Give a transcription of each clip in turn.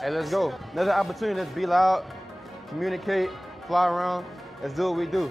Hey, let's go. Another opportunity. Let's be loud, communicate, fly around. Let's do what we do.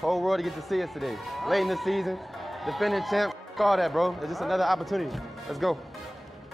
Whole world to get to see us today. Late in the season, defending champ, all that, bro. It's just another opportunity. Let's go.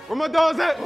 Where my dogs at?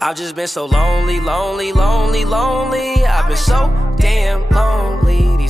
I've just been so lonely, lonely, lonely, lonely. I've been so damn lonely.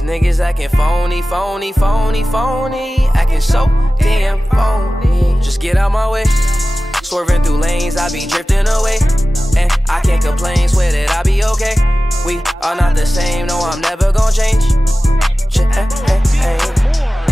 Niggas acting phony, phony, phony, phony. Acting so damn phony. Just get out my way. Swerving through lanes, I be drifting away. And I can't complain, swear that I be okay. We are not the same, no, I'm never gonna change. Eh, eh, eh.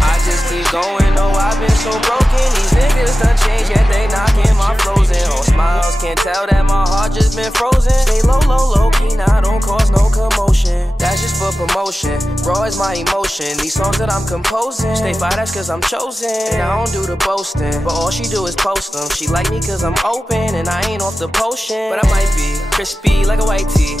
I just keep going, no, I've been so broken. These niggas done changed, yet they knocking my flows in. On smiles, can't tell that my heart just been frozen. Stay low, low, low key, now don't cause no commotion. That's just for promotion. Raw is my emotion. These songs that I'm composing. Stay fire, that's cause I'm chosen. And I don't do the boasting, but all she do is post them. She like me cause I'm open, and I ain't off the potion. But I might be crispy like a white tee.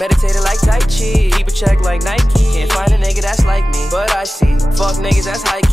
Meditated like Tai Chi. Keep a check like Nike. Can't find a nigga that's like me, but I see. Fuck niggas that's high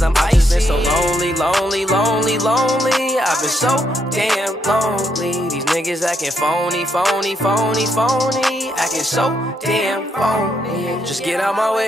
cause I'm. I've been so lonely, lonely, lonely, lonely. I've been so damn lonely. These niggas acting phony, phony, phony, phony. Acting so damn phony. Just get out my way.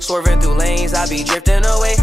Swerving through lanes, I be drifting away.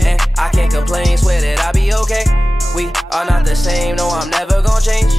And I can't complain, swear that I be okay. We are not the same, no, I'm never gonna change.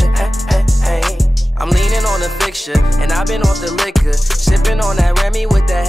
Eh, eh, eh. I'm leaning on the fixture, and I've been off the liquor. Sipping on that Remy with the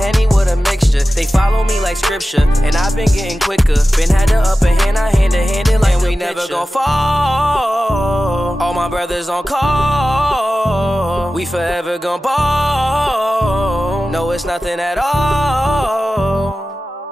like scripture, and I've been getting quicker. Been had the upper hand, I hand to hand it like and we never gon' fall. All my brothers on call. We forever gon' ball. No, it's nothing at all.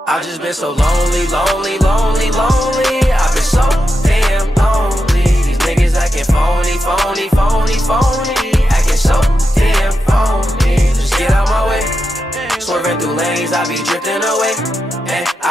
I've just been so lonely, lonely, lonely, lonely. I've been so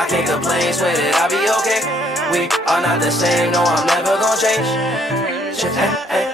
can't complain, swear that I'll be okay. We are not the same, no, I'm never gonna change. Eh, eh.